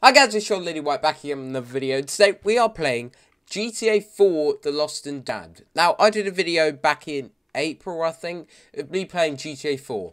Hi guys, it's Sean Lillywhite back here in the video. Today we are playing GTA 4 The Lost and Damned. Now, I did a video back in April, I think, of me playing GTA 4.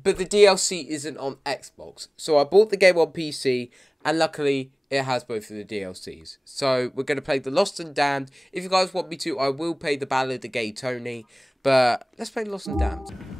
But the DLC isn't on Xbox. So I bought the game on PC, and luckily it has both of the DLCs. So we're going to play The Lost and Damned. If you guys want me to, I will play The Ballad of Gay Tony. But let's play The Lost and Damned.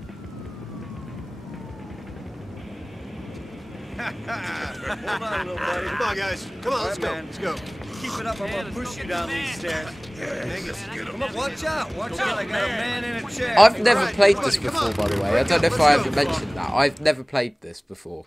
Hold on, little buddy. Come on, guys. Come on, let's go. Let's go. Keep it up, I'm gonna push you down these stairs. Angus, Come on, watch out, watch out. I got a man in a chair. I've never Alright, played come this before, by the way. I don't know if I ever mentioned that. I've never played this before.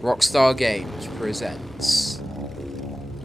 Rockstar Games presents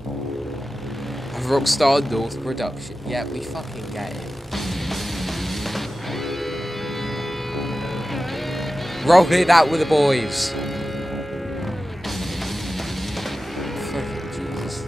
a Rockstar North production. Yeah, we fucking get it. Roll it out with the boys. Fucking Jesus.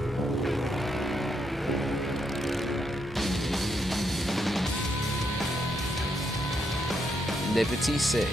Liberty City.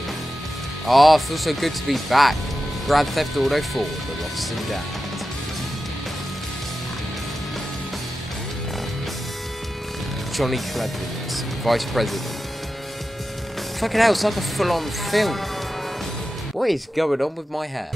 Ah, oh, it feels so good to be back. Grand Theft Auto 4, The Lost and Damned. Johnny Clemens, Vice President. Fucking hell, it's like a full-on film. What is going on with my hair?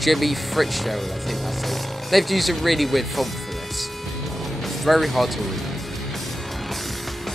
Jimmy Fitzgerald, I think that's it. They've used a really weird font for this. It's very hard to read.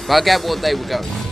But I get what they were going for.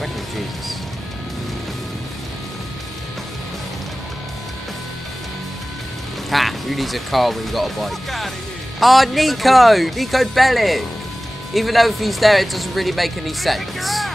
Fucking Jesus. Ha! Who needs a car when you got a bike? Oh, Niko! Niko Bellic! Even though if he's there, it doesn't really make any sense.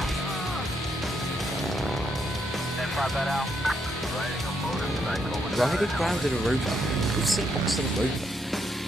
Riding ground in a rover. We've seen Oxen Rover.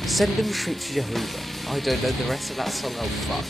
Send him straight to Jehovah. I don't know the rest of that song, oh fuck.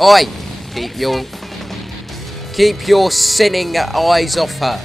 Oi! Keep your keep your sinning eyes off her.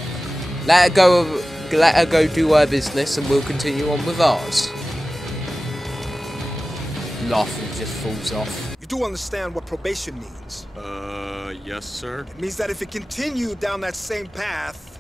Let her go. Let her go do her business, and we'll continue on with ours. Laughing just falls off. You do understand what probation means. Uh, yes, sir. It means that if you continue down that same path,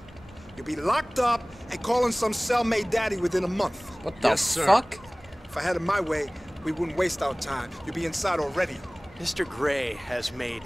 you'll be locked up and calling some cellmate daddy within a month. What the Yes, sir. fuck? If I had it my way, we wouldn't waste our time. You'd be inside already. Mr. Grey has made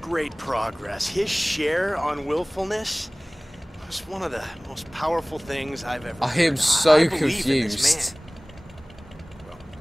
great progress. His share on willfulness was one of the most powerful things I've ever I am so I believe in this confused.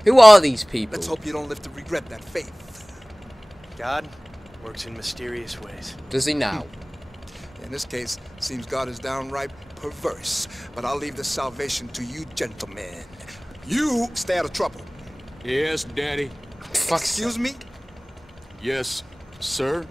Man. Who are these people? Let's hope you don't live to regret that faith. God works in mysterious ways. Does he now? Hmm. In this case, seems God is downright perverse. But I'll leave the salvation to you gentlemen. You stay out of trouble. Yes, Daddy. Fuck. Excuse me? Yes, sir.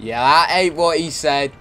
Yeah, that ain't what he said.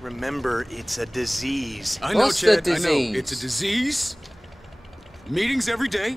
Remember, it's a disease. I know, What's the Chad. I know. It's a disease. Meetings every day.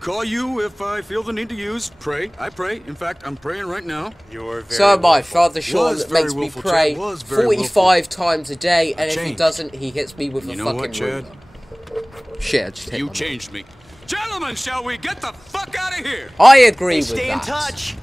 Call you if I feel the need to use. Pray. I pray. In fact, I'm praying right now. You're very So am I, willful. Father Sean Was that very makes me pray Chad, was very 45 times a day, and if he doesn't, he hits me with You a know fucking what, Chad? ruler. Shit, I just hit You my- changed me. Gentlemen, shall we get the fuck out of here? I agree Hey, with stay in touch.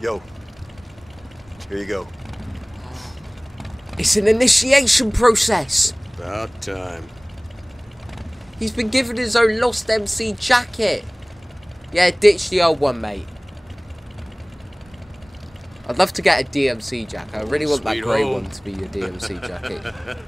Yo, here you go. It's an initiation process. About time. He's been given his own Lost MC jacket. Yeah, ditch the old one, mate. I'd love to get a DMC jacket. I really want that grey one to be your DMC jacket.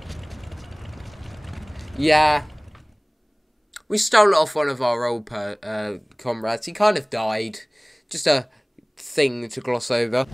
Yeah. We stole it off one of our old per, uh, comrades. He kind of died. Just a thing to gloss over.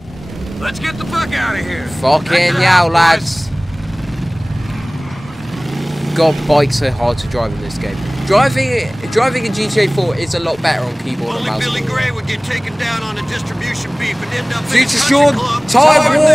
Let's get the fuck out of here. Fucking yow, lads. God, bikes are hard to drive in this game. Driving driving in GTA 4 is a lot better on keyboard and Only mouse. Billy Grey would get taken down on a distribution beef and end up in a Future Sean, club. time war.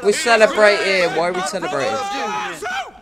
in. We're celebrating. Why are we celebrating?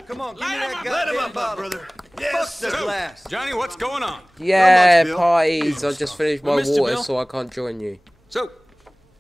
Come on, give me that goddamn bottle. brother. Fuck the glass. Johnny, what's going on? Yeah, Bill. parties. I just finished my We missed you, water, Bill. so I can't join you. So,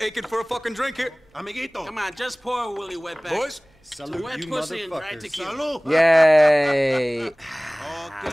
aching for a fucking drink here? Amiguito. Come on, just pour a Willie Wetback. Boys, Salute Wet you pussy and motherfuckers. to kill. Salute. Yay! Okay.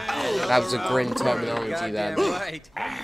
That was a grin terminology Goddamn then. right.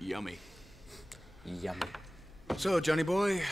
Yummy. Yummy. So, Johnny boy,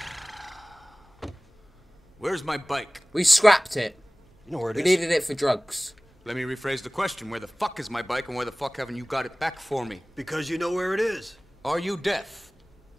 where's my bike? We scrapped it. You know where it We is? needed it for drugs. Let me rephrase the question. Where the fuck is my bike and where the fuck haven't you got it back for me? Because you know where it is. Are you deaf?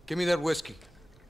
Give me that whiskey.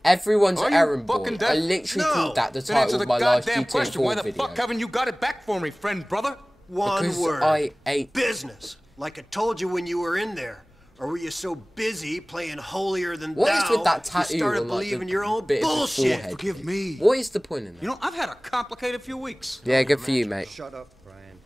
Everyone's Are you errand boy. fucking deaf? I literally No. called that the Then title of my last goddamn GTA question. Why the video. fuck haven't you got it back for me, friend, brother? One Because word. I ate. Business. Like I told you when you were in there. Or were you so busy playing holier than What is thou? with that tattoo You started on, like, believing your own bit of his bullshit. forehead? Forgive me. What is the point in that? You know, I've had a complicated few weeks. Yeah, good for you, mate. Shut up, Brian.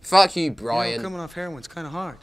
Fuck you, You know, Brian. coming off heroin's kind of hard.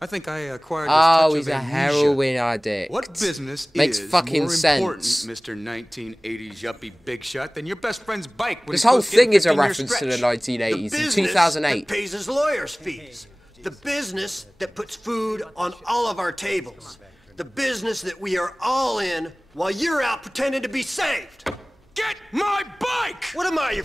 I think I acquired this Oh, touch he's of a amnesia. heroin addict. What business Makes is fucking more sense. important, Mr. 1980s yuppie big shot, than your best friend's bike? This whole supposed to get thing is a reference to the stretch? 1980s. The In business 2008. that pays his lawyer's fees. The business that puts food on all of our tables. The business that we are all in while you're out pretending to be saved. Get my bike! What am I, your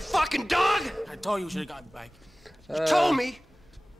fucking dog? I told you you should have gotten back. You told uh, me.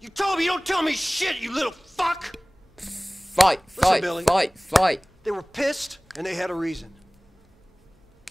You told me. You don't tell me shit, you little fuck. Fight, fight, Billy. fight, fight. They were pissed, and they had a reason.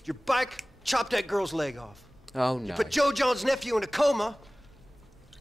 Your bike chopped that girl's leg off. Oh no. You Put Joe John's nephew in a coma.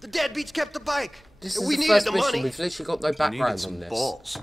The deadbeats kept the bike. This and is we the needed first the mission. money. We've literally got no I needed background some on this. balls.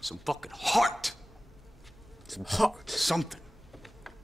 Some fucking heart. Some heart. Something.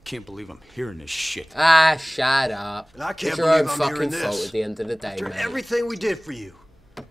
Can't believe I'm hearing this shit. Ah, shut up. And I can't it's your own I'm fucking hearing fault at the end of the day, After mate. everything we did for you,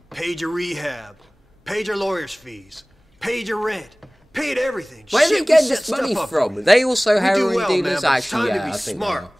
paid your rehab, paid your lawyer's fees, paid your rent, paid everything. Where are Shit, they we getting this money stuff up for from? they also We do heroin well, dealers? but it's Actually, time yeah, to be I think smart.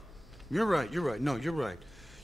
You're right, you're right. No, you're right.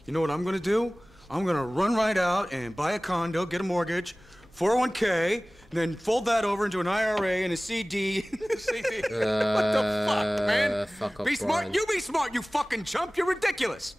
You know what I'm gonna do? I'm gonna run right out and buy a condo, get a mortgage, 401k, then fold that over into an IRA and a CD. CD. what the fuck, man? Uh, fuck off, be smart. Brian. You be smart, you fucking chump. You're ridiculous.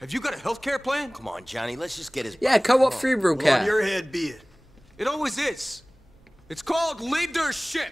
Have you got a health care plan? Come on, Johnny. Let's just get his. Yeah, bike. co-op Come on. funeral Well, on your head be it. It always is. It's called leadership.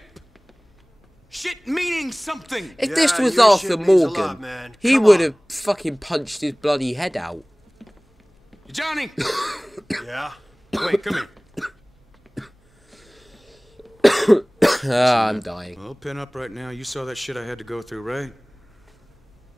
Shit meaning something. If this was Arthur shit means a Morgan, lot, man. he would have fucking punched his bloody head out. Johnny, Yeah. wait, come here. Ah, I'm dying. Well, pin up right now. You saw that shit I had to go through, right?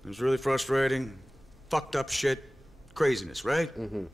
It was really frustrating. Fucked up shit. Craziness, right? Mm-hmm.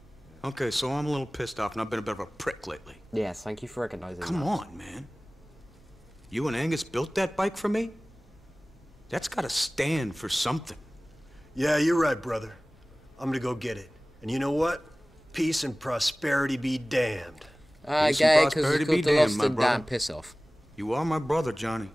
Okay, so I'm a little pissed off and I've been a bit of a prick lately. Yes, thank you for recognizing Come that. on, man. You and Angus built that bike for me? That's gotta stand for something. Yeah, you're right, brother. I'm gonna go get it. And you know what? Peace and prosperity be damned. Ah, Peace and gay, because prosperity it's be called the damned, Lost my and brother. Damn piss off. You are my brother, Johnny.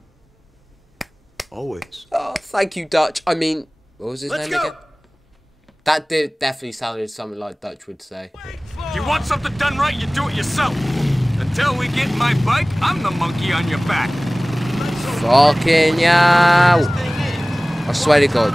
Always. Oh, thank you, Dutch. I mean, what was his Let's name go. again? That did definitely sounded something like Dutch would say. You want something done right, you do it yourself. Until we get my bike, I'm the monkey on your back. Fucking yow! I swear to God.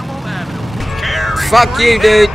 Fuck you, dude.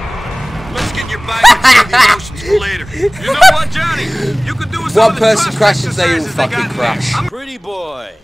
Let's get your bike and save the emotions for later. You know what, Johnny? You could do with One some of the person crashes, they all fucking crash. I'm Pretty boy,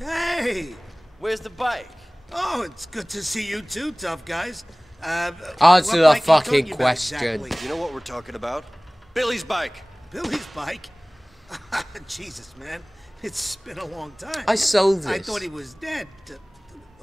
Hey! where's the bike? Oh, it's good to see you too, tough guys. Uh, Answer the fucking question. exactly? You know what we're talking about? Billy's bike. Billy's bike? Jesus, man. It's been a long time. I sold this. I thought he was dead.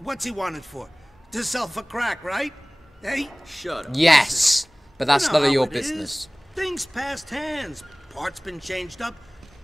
What's he wanted for? To sell for crack, right? Hey? Shut up. Yes, but that's You know none of your it is. business. Things passed hands. Parts been changed up.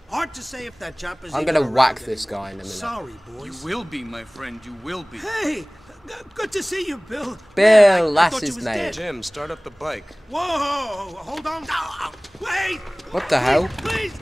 Hard to say if that chopper's I'm gonna whack this anymore. guy in a minute. Sorry, boys. You will be, my friend. You will be. Hey! G- Good to see you, Bill. Bill, Man, I- I that's thought his name. dead. Jim, start up the bike. Whoa! Hold on. No, wait! What the hell? Please!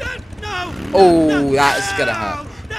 No! no Oh, no, that's no, gonna hurt. No!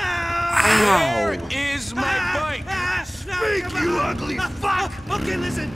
Ow! Is my bike. Ah, no, you ugly fuck! okay, listen.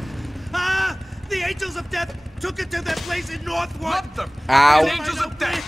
Ah, the Angels of Death took it to their place in Northwood. What the? Ow. The Angels of Death.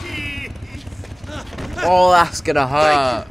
Oh, that's gonna hurt.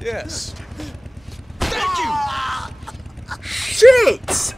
Yes. Shit!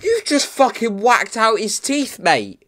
You just fucking whacked out his teeth, mate.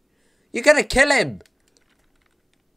You're gonna kill him.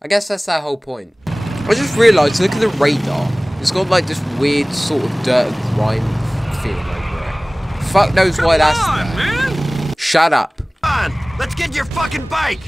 I guess that's that whole point. I just realised, look at the radar. It's got like this weird sort of dirt and grime feel over it. fuck knows why that's on, there. man! Shut up. Come on, let's get your fucking bike.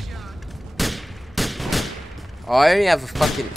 Oh, I only have a fucking...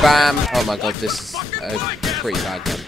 Bam. Oh my god, this is a pretty bad gun.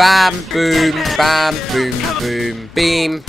Bam, boom, bam, boom, boom, beam.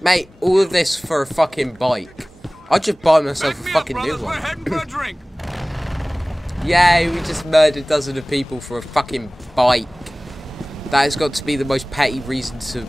Mate, all of this for a fucking bike. I'll just buy myself a fucking new one. Yeah, we just murdered dozens of people for a fucking bike. That has got to be the most petty reason to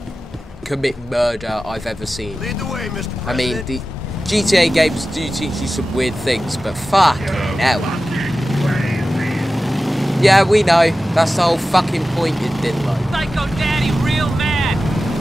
commit murder I've ever seen. Way. I mean, the GTA games do teach you some weird things, but fuck fucking hell. Yeah, we know. That's the whole fucking point in Dinlo. Psycho Daddy real mad.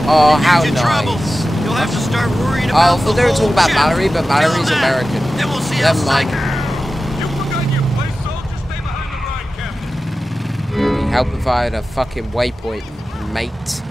Oh, how you nice. You'll have to start worrying Oh, about I thought the they were whole talking about. Mallory, but Mallory's. American. Then we'll see Never mind. psycho- You forgot your place, soldier. Stay behind the ride, Captain. Help provide a fucking waypoint, mate.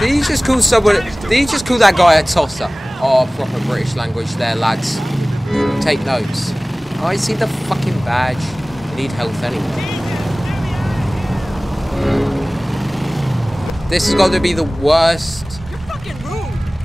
Did he just call someone? Did he just call that guy a tosser? Oh, proper British language there, lads. Take notes. Oh, I see the fucking badge. I need health anyway. This has got to be the worst.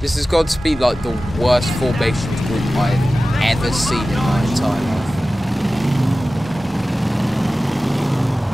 This has got to be like the worst formations group I've ever seen in my entire life.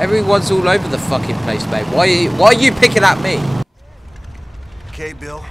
Everyone's all over the fucking place, mate. Why? Are you, why are you picking at me? Okay, Bill.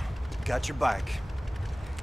Got your bike.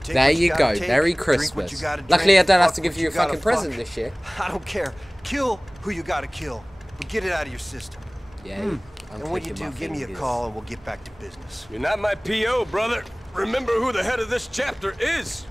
Take There what you go. take, Merry Christmas. you Luckily, I don't have to give you a gotta fucking present fuck. this year. I don't care. Kill who you gotta kill, but get it out of your system. Yeah. Hmm. I'm and when you do, give me a call and we'll get back to business. You're not my PO, brother. Remember who the head of this chapter is.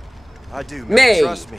I do, man. Me. Trust me.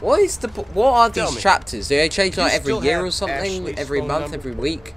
What is the? What are Tell these me, chapters? Do they change you like every year or something? Ashley's Every month? number? Every week?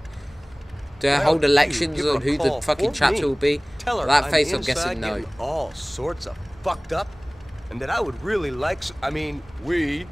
Do they hold elections on who the fucking for chapter me? will be? Tell her that I'm face, I'm guessing no. all sorts of fucked up, and that I would really like. I mean, we,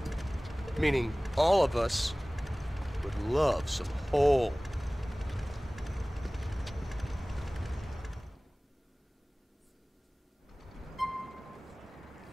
meaning all of us, would love some whole.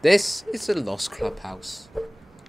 This is a lost clubhouse.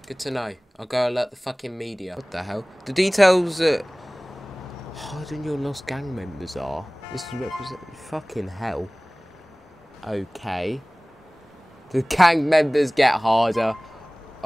Good to know. I'll go alert the fucking media. What the hell? The details that hiding your lost gang members are. This is represent fucking hell. Okay. The gang members get harder.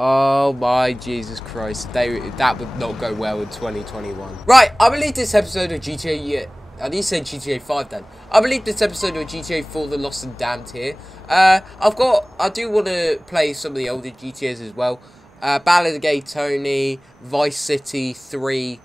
Oh my Jesus Christ. They that would not go well in 2021. Right, I believe this episode of GTA yeah, I need to say GTA 5 then. I believe this episode of GTA 4 The Lost and Damned here. Uh, I've got, I do want to play some of the older GTAs as well. Uh, Ballad of Gay Tony, Vice City 3.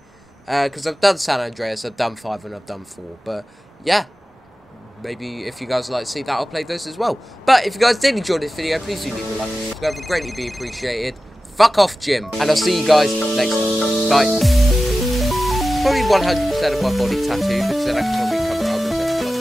Because I've done San Andreas, I've done 5 and I've done 4. But yeah, maybe if you guys would like to see that, I'll play those as well. But if you guys did enjoy this video, please do leave a like subscribe. Would greatly be appreciated. Fuck off, Jim. And I'll see you guys next time. Bye probably 100% of my body tattooed, because then I can probably cover up with it, like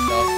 stuff,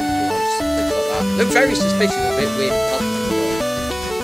things like that. Look very suspicious, a bit weird.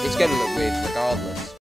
It's gonna look weird regardless.